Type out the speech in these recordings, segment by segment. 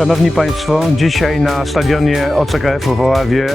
Szanowni Państwo, dzisiaj na stadionie OCKF-u w Oławie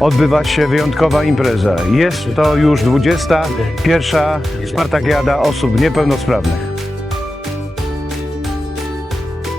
odbywa się wyjątkowa impreza. Jest to już 21. Spartakiada osób niepełnosprawnych.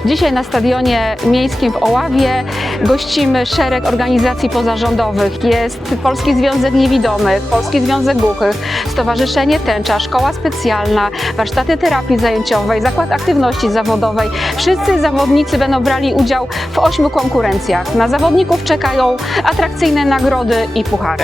Dzisiaj na Stadionie Miejskim w Oławie gościmy szereg organizacji pozarządowych. Jest Polski Związek Niewidomych, Polski Związek Głuchych, Stowarzyszenie Tęcza, Szkoła Specjalna, Warsztaty Terapii Zajęciowej, Zakład Aktywności Zawodowej. Wszyscy zawodnicy będą brali udział w ośmiu konkurencjach. Na zawodników czekają atrakcyjne nagrody i puchary.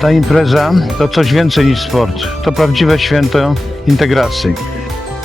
Ta impreza to coś więcej niż sport. To prawdziwe święto integracji.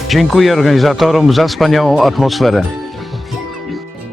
Dziękuję organizatorom za wspaniałą atmosferę.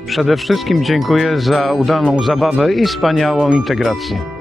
Przede wszystkim dziękuję za udaną zabawę i wspaniałą integrację.